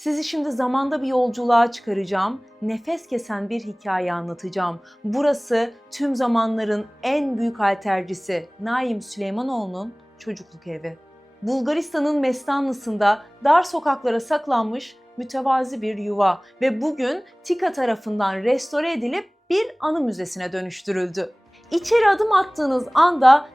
Sizi şimdi zamanda bir yolculuğa çıkaracağım. Nefes kesen bir hikaye anlatacağım. Burası tüm zamanların en büyük haltercisi Naim Süleymanoğlu'nun çocukluk evi. Bulgaristan'ın Mestanlısı'nda dar sokaklara saklanmış mütevazi bir yuva ve bugün TİKA tarafından restore edilip bir anı müzesine dönüştürüldü. İçeri adım attığınız anda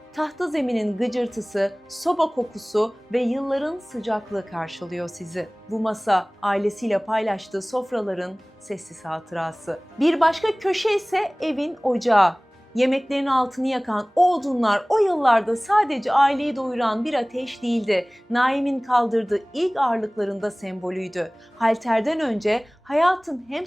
tahta zeminin gıcırtısı, soba kokusu ve yılların sıcaklığı karşılıyor sizi. Bu masa ailesiyle paylaştığı sofraların sessiz hatırası. Bir başka köşe ise evin ocağı. Yemeklerin altını yakan o odunlar o yıllarda sadece aileyi doyuran bir ateş değildi. Naim'in kaldırdığı ilk ağırlıklarında sembolüydü. Halterden önce hayatın hem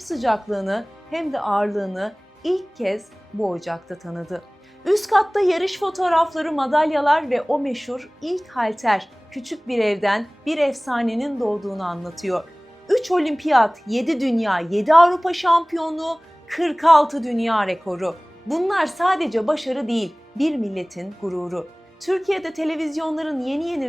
sıcaklığını hem de ağırlığını ilk kez bu ocakta tanıdı. Üst katta yarış fotoğrafları, madalyalar ve o meşhur ilk halter küçük bir evden bir efsanenin doğduğunu anlatıyor. 3 olimpiyat, 7 dünya, 7 Avrupa şampiyonluğu, 46 dünya rekoru. Bunlar sadece başarı değil, bir milletin gururu. Türkiye'de televizyonların yeni yeni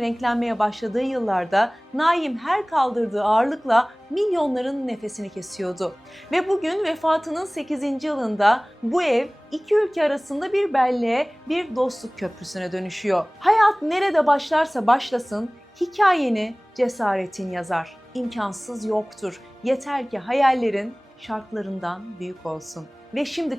renklenmeye başladığı yıllarda Naim her kaldırdığı ağırlıkla milyonların nefesini kesiyordu. Ve bugün vefatının 8. yılında bu ev iki ülke arasında bir belleğe, bir dostluk köprüsüne dönüşüyor. Hayat nerede başlarsa başlasın, hikayeni cesaretin yazar. İmkansız yoktur. Yeter ki hayallerin şartlarından büyük olsun. Ve şimdi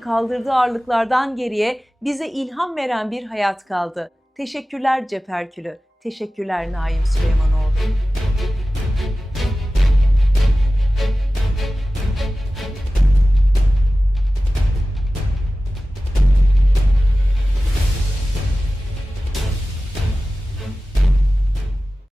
kaldırdığı ağırlıklardan geriye bize ilham veren bir hayat kaldı. Teşekkürler Cep Herkülü. Teşekkürler Naim Süleymanoğlu.